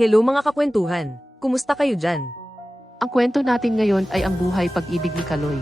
Hello mga kakwentuhan. Kumusta kayo dyan? Ang kwento natin ngayon ay ang buhay pag-ibig ni Kaloy.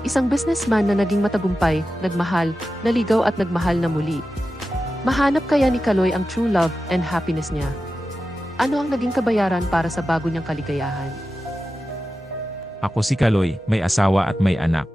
Isang businessman na naging matagumpay, nagmahal, naligaw at nagmahal na muli. Mahanap kaya ni Kaloy ang true love and happiness niya? Ano ang naging kabayaran para sa bago niyang kaligayahan? Ako si Kaloy, may asawa at may anak.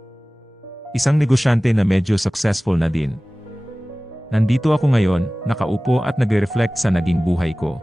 Isang negosyante na medyo successful na din. Nandito ako ngayon, nakaupo at nagre-reflect sa naging buhay ko.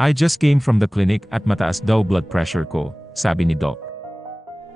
I just came from the clinic at mataas daw blood pressure ko, sabi ni Doc.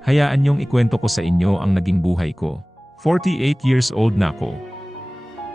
Hayaan niyong ikwento ko sa inyo ang naging buhay ko. 48 years old na ako.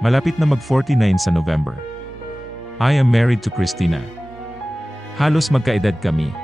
Malapit na mag-49 sa November. I am married to Christina. Halos magkaedad kami.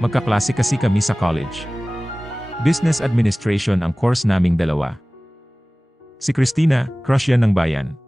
Magkaklase kasi kami sa college. Business Administration ang course naming dalawa. Si Christina, crush yan ng bayan.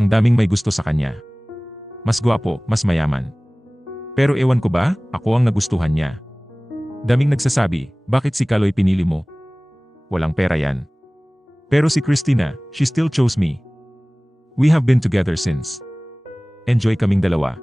Ang daming may gusto sa kanya. Mas gwapo, mas mayaman. Pero ewan ko ba, ako ang nagustuhan niya. Daming nagsasabi, bakit si Kaloy pinili mo? Walang pera yan. Pero si Christina, she still chose me. We have been together since. Enjoy kaming dalawa.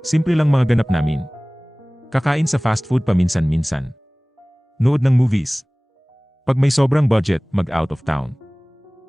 Simple lang mga ganap namin. Kakain sa fast food paminsan-minsan. Nood ng movies. Pag may sobrang budget, mag out of town.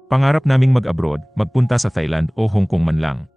Pangarap naming mag-abroad, magpunta sa Thailand o Hong Kong man lang.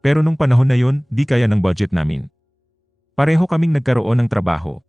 Pero nung panahon na yun, di kaya ng budget namin. Pareho kaming nagkaroon ng trabaho.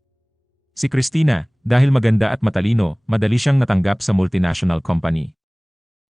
Si Christina, dahil maganda at matalino, madali siyang natanggap sa multinational company.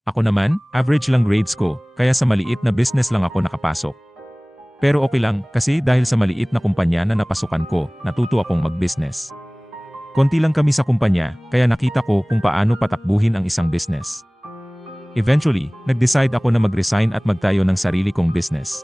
Ako naman, average lang grades ko, kaya sa maliit na business lang ako nakapasok. Pero okay lang, kasi dahil sa maliit na kumpanya na napasukan ko, natuto akong mag-business. Konti lang kami sa kumpanya, kaya nakita ko kung paano patakbuhin ang isang business. Eventually, nag-decide ako na mag-resign at magtayo ng sarili kong business.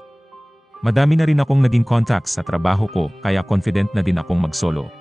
Madami na rin akong naging contacts sa trabaho ko, kaya confident na din akong mag-solo.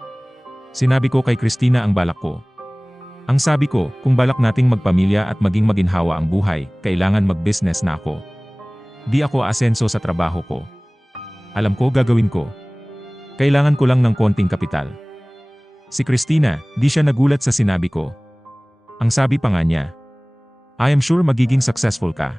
Sinabi ko kay Christina ang balak ko. Ang sabi ko, kung balak nating magpamilya at maging maginhawa ang buhay, kailangan mag-business na ako. Di ako asenso sa trabaho ko. Alam ko gagawin ko. Kailangan ko lang ng konting kapital. Si Christina, di siya nagulat sa sinabi ko. Ang sabi pa nga niya, I am sure magiging successful ka.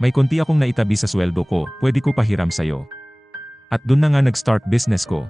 May konti akong naitabi sa sweldo ko, pwede ko pahiram sa'yo. At dun na nga nag-start business ko.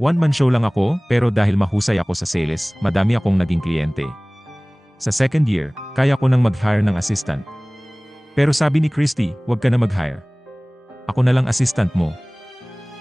One-man show lang ako, pero dahil mahusay ako sa sales, madami akong naging kliyente. Sa second year, kaya ko nang mag-hire ng assistant. Pero sabi ni Christy, huwag ka na mag-hire. Ako na lang assistant mo.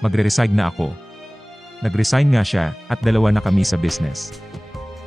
Magre-resign na ako. Nag-resign nga siya, at dalawa na kami sa business.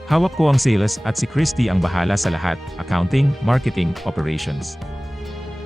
Hawak ko ang sales at si Christy ang bahala sa lahat, accounting, marketing, operations.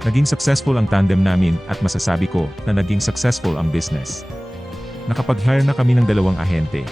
Naging successful ang tandem namin at masasabi ko na naging successful ang business. Nakapag-hire na kami ng dalawang ahente.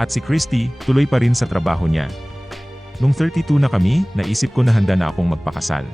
At si Christy, tuloy pa rin sa trabaho niya. Nung 32 na kami, naisip ko na handa na akong magpakasal.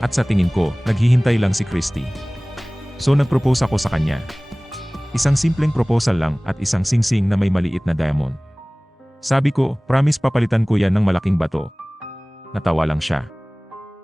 At sa tingin ko, naghihintay lang si Christy. So nag-propose ako sa kanya. Isang simpleng proposal lang at isang singsing na may maliit na diamond. Sabi ko, promise papalitan ko yan ng malaking bato. Natawa lang siya.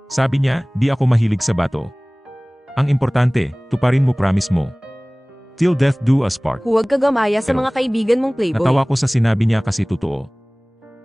Sabi niya, di ako mahilig sa bato. Ang importante, tuparin mo promise mo. Till death do us part. Huwag ka gamaya sa Pero- mga kaibigan mong playboy. Natawa ko sa sinabi niya kasi totoo.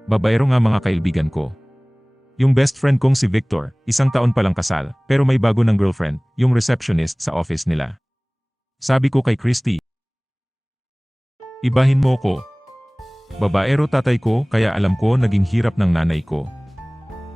Babaero nga mga kaibigan ko. Yung best friend kong si Victor, isang taon pa lang kasal, pero may bago ng girlfriend, yung receptionist sa office nila. Sabi ko kay Christy, Ibahin mo ko. Babaero tatay ko kaya alam ko naging hirap ng nanay ko.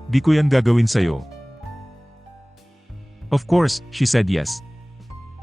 Di ko yan gagawin sa'yo. Of course, she said yes.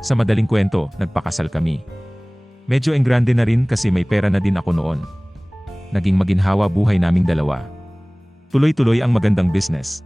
Sa madaling kwento, nagpakasal kami. Medyo enggrande na rin kasi may pera na din ako noon. Naging maginhawa buhay naming dalawa. Tuloy-tuloy ang magandang business.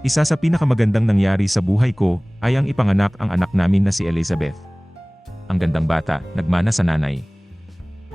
Isa sa pinakamagandang nangyari sa buhay ko ay ang ipanganak ang anak namin na si Elizabeth. Ang gandang bata, nagmana sa nanay.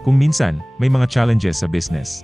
Kung minsan, may mga challenges sa business.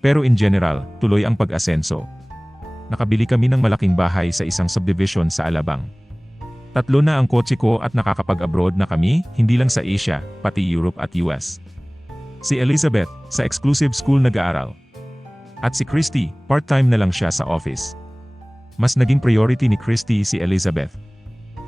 Pero in general, tuloy ang pag-asenso. Nakabili kami ng malaking bahay sa isang subdivision sa Alabang. Tatlo na ang kotse ko at nakakapag-abroad na kami, hindi lang sa Asia, pati Europe at US. Si Elizabeth, sa exclusive school nag-aaral. At si Christy, part-time na lang siya sa office. Mas naging priority ni Christy si Elizabeth.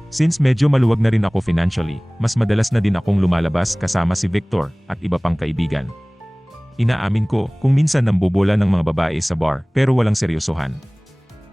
Since medyo maluwag na rin ako financially, mas madalas na din akong lumalabas kasama si Victor at iba pang kaibigan. Inaamin ko kung minsan nambobola ng mga babae sa bar pero walang seryosohan.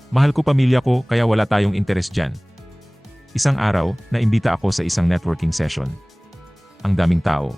Mahal ko pamilya ko kaya wala tayong interes dyan. Isang araw, naimbita ako sa isang networking session. Ang daming tao.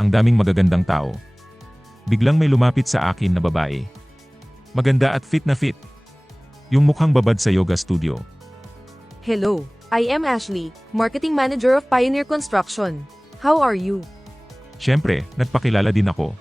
Ang daming magagandang tao. Biglang may lumapit sa akin na babae. Maganda at fit na fit. Yung mukhang babad sa yoga studio. Hello, I am Ashley, Marketing Manager of Pioneer Construction. How are you? Siyempre, nagpakilala din ako.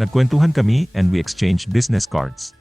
Nagkwentuhan kami and we exchanged business cards.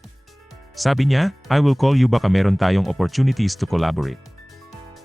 Sabi niya, I will call you baka meron tayong opportunities to collaborate.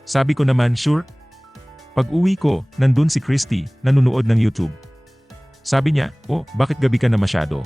Sabi ko naman, sure. Pag uwi ko, nandun si Christy, nanunood ng YouTube. Sabi niya, oh, bakit gabi ka na masyado?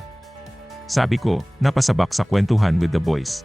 Sabi ko, napasabak sa kwentuhan with the boys.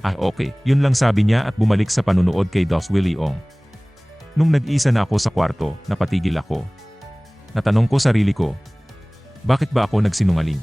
Ah okay, yun lang sabi niya at bumalik sa panunood kay Dos Willie Ong. Nung nag-isa na ako sa kwarto, napatigil ako. Natanong ko sarili ko, bakit ba ako nagsinungaling?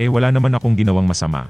Eh wala naman akong ginawang masama.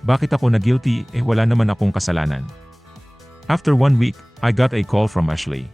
Bakit ako na guilty eh wala naman akong kasalanan? After one week, I got a call from Ashley.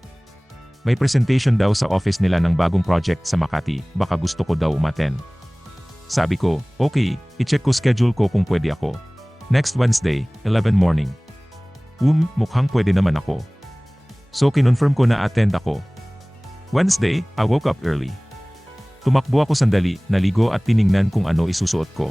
May presentation daw sa office nila ng bagong project sa Makati, baka gusto ko daw umaten. Sabi ko, okay, i-check ko schedule ko kung pwede ako. Next Wednesday, 11 morning. Um, mukhang pwede naman ako. So kinonfirm ko na attend ako. Wednesday, I woke up early. Tumakbo ako sandali, naligo at tiningnan kung ano isusuot ko.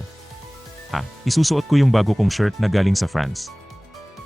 Ah, isusuot ko yung bago kong shirt na galing sa France.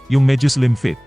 Yung medyo slim fit.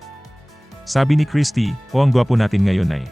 Sabi ni Christy, o ang gwapo natin ngayon ay.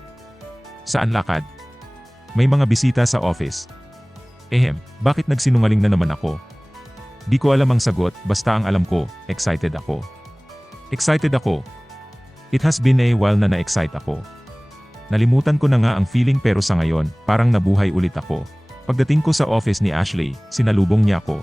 Saan lakad? May mga bisita sa office. Ehem, bakit nagsinungaling na naman ako? Di ko alam ang sagot, basta ang alam ko, excited ako. Excited ako. It has been a while na na-excite ako. Nalimutan ko na nga ang feeling pero sa ngayon, parang nabuhay ulit ako. Pagdating ko sa office ni Ashley, sinalubong niya ako.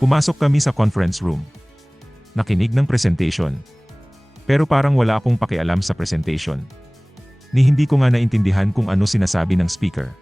Pumasok kami sa conference room. Nakinig ng presentation. Pero parang wala akong pakialam sa presentation. Ni hindi ko nga naintindihan kung ano sinasabi ng speaker.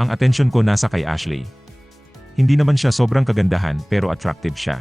Ang attention ko nasa kay Ashley. Hindi naman siya sobrang kagandahan pero attractive siya.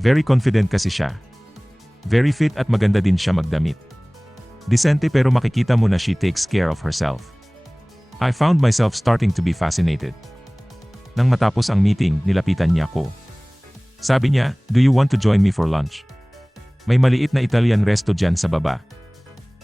Very confident kasi siya. Very fit at maganda din siya magdamit. Decente pero makikita mo na she takes care of herself. I found myself starting to be fascinated. Nang matapos ang meeting, nilapitan niya ko. Sabi niya, do you want to join me for lunch? May maliit na Italian resto dyan sa baba.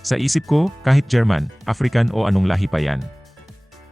Sa isip ko, kahit German, African o anong lahi pa yan.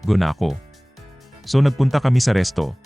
Guna ako. So nagpunta kami sa resto.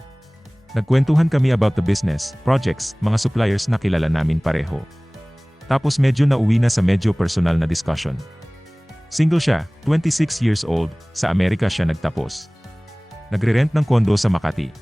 Nagkwentuhan kami about the business, projects, mga suppliers na kilala namin pareho. Tapos medyo nauwi na sa medyo personal na discussion. Single siya, 26 years old, sa Amerika siya nagtapos. Nagre-rent ng kondo sa Makati.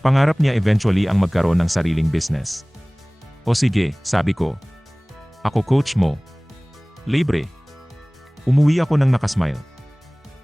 Pangarap niya eventually ang magkaroon ng sariling business. O sige, sabi ko. Ako coach mo. Libre. Umuwi ako ng nakasmile.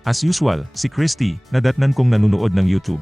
As usual, si Christy, nadatnan kong nanunood ng YouTube.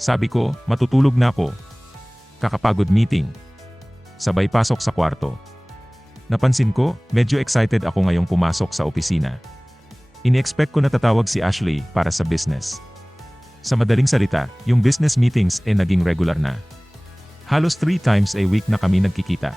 Sabi ko, matutulog na ako. Kakapagod meeting. Sabay pasok sa kwarto. Napansin ko, medyo excited ako ngayong pumasok sa opisina. Ini-expect ko na tatawag si Ashley para sa business. Sa madaling salita, yung business meetings ay naging regular na. Halos three times a week na kami nagkikita.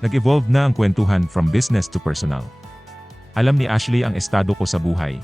Nag-evolve na ang kwentuhan from business to personal. Alam ni Ashley ang estado ko sa buhay.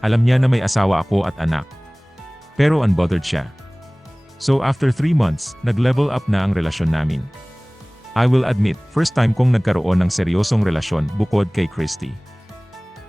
Alam niya na may asawa ako at anak. Pero unbothered siya. So after three months, nag-level up na ang relasyon namin. I will admit, first time kong nagkaroon ng seryosong relasyon bukod kay Christy.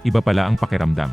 Iba pala ang pakiramdam.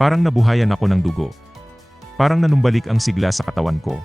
Parang nabuhayan ako ng dugo. Parang nanumbalik ang sigla sa katawan ko.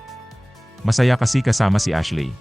Masaya kasi kasama si Ashley.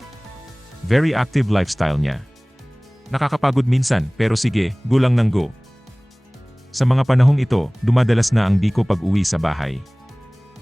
Very active lifestyle niya. Nakakapagod minsan, pero sige, gulang ng go. Sa mga panahong ito, dumadalas na ang di ko pag-uwi sa bahay.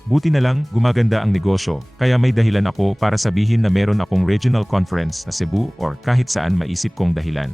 Buti na lang, gumaganda ang negosyo, kaya may dahilan ako para sabihin na meron akong regional conference sa Cebu or kahit saan maisip kong dahilan.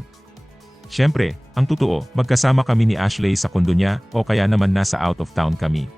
Siyempre, ang totoo, magkasama kami ni Ashley sa kondo niya o kaya naman nasa out of town kami.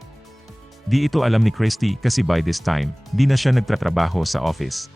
Di ito alam ni Christy kasi by this time, di na siya nagtatrabaho sa office.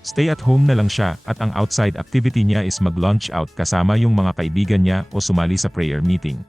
Stay at home na lang siya at ang outside activity niya is mag-lunch out kasama yung mga kaibigan niya o sumali sa prayer meeting.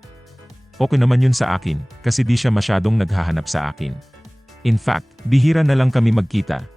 Okay naman yun sa akin, kasi di siya masyadong naghahanap sa akin. In fact, bihira na lang kami magkita.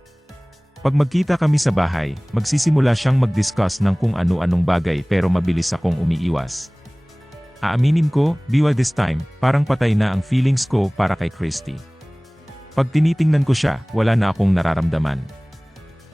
Pag magkita kami sa bahay, magsisimula siyang mag-discuss ng kung ano-anong bagay pero mabilis akong umiiwas. Aaminin ko, by this time, parang patay na ang feelings ko para kay Christy. Pag tinitingnan ko siya, wala na akong nararamdaman.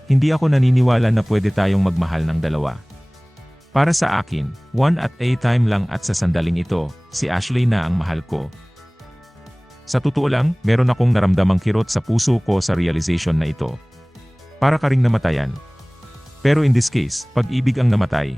Hindi ako naniniwala na pwede tayong magmahal ng dalawa. Para sa akin, one at a time lang at sa sandaling ito, si Ashley na ang mahal ko. Sa totoo lang, meron akong naramdamang kirot sa puso ko sa realization na ito. Para ka ring namatayan. Pero in this case, pag-ibig ang namatay.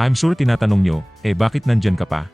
I'm sure tinatanong nyo, eh bakit nandyan ka pa?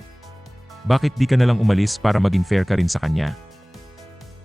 Bakit di ka nalang umalis para maging fair ka rin sa kanya?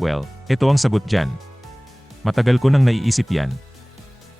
Well, ito ang sagot dyan. Matagal ko nang naiisip yan.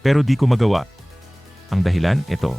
Pero di ko magawa. Ang dahilan, ito.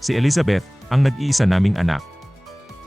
Si Elizabeth, ang nag-iisa naming anak.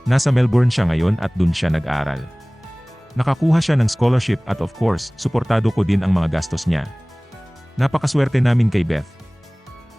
Nasa Melbourne siya ngayon at dun siya nag-aral. Nakakuha siya ng scholarship at of course, suportado ko din ang mga gastos niya. Napakaswerte namin kay Beth.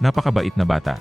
Napakabait na bata.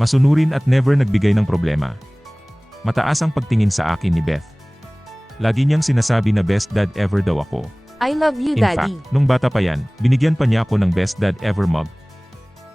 Masunurin at never nagbigay ng problema. Mataas ang pagtingin sa akin ni Beth. Lagi niyang sinasabi na best dad ever daw ako. I love you, In Daddy. fact, nung bata pa yan, binigyan pa niya ako ng best dad ever mug.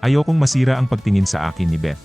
Ayokong masira ang pagtingin sa akin ni Beth.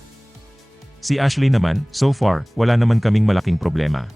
Si Ashley naman, so far, wala naman kaming malaking problema.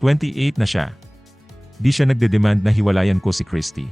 28 na siya. Di siya nagde-demand na hiwalayan ko si Christy.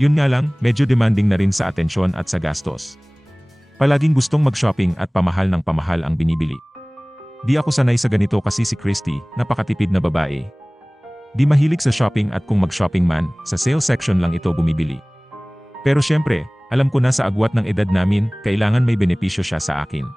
Yun nga lang, medyo demanding na rin sa atensyon at sa gastos. Palaging gustong mag-shopping at pamahal ng pamahal ang binibili. Di ako sanay sa ganito kasi si Christy, napakatipid na babae. Di mahilig sa shopping at kung mag-shopping man, sa sale section lang ito bumibili. Pero syempre, alam ko na sa agwat ng edad namin, kailangan may benepisyo siya sa akin.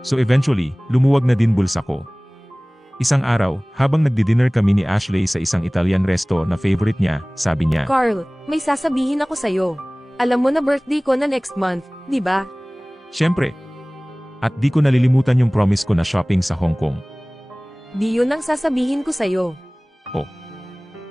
So eventually, lumuwag na din bulsa ko. Isang araw, habang nagdi-dinner kami ni Ashley sa isang Italian resto na favorite niya, sabi niya, Carl, may sasabihin ako sa'yo. Alam mo na birthday ko na next month, di ba? Siyempre. At di ko nalilimutan yung promise ko na shopping sa Hong Kong. Di yun ang sasabihin ko sa'yo.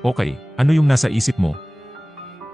Okay, ano yung nasa isip mo?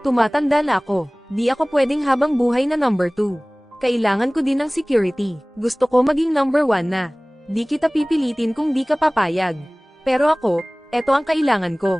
Tumatanda na ako. Di ako pwedeng habang buhay na number 2. Kailangan ko din ng security. Gusto ko maging number 1 na. Di kita pipilitin kung di ka papayag. Pero ako, eto ang kailangan ko.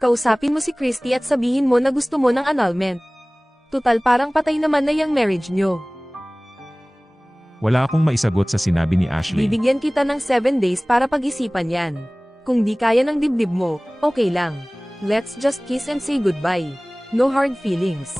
Kausapin mo si Christy at sabihin mo na gusto mo ng annulment. Tutal parang patay naman na yung marriage nyo. Wala akong maisagot sa sinabi ni Ashley. Bibigyan kita ng 7 days para pag-isipan yan. Kung di kaya ng dibdib mo, okay lang. Let's just kiss and say goodbye. No hard feelings.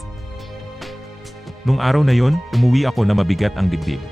Nung araw na yon, umuwi ako na mabigat ang dibdib.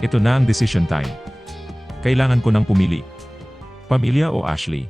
Ito na ang decision time. Kailangan ko nang pumili. Pamilya o Ashley?